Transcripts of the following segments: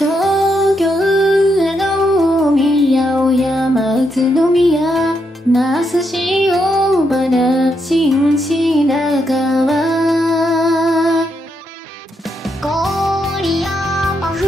東京の宮尾山宇都宮那須塩原新白川。郡山福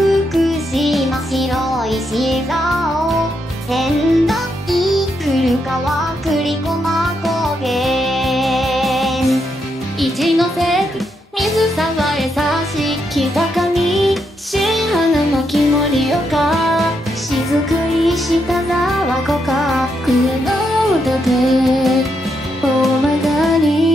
島白石蔵王仙台古川栗駒高原。一ノ瀬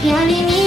左に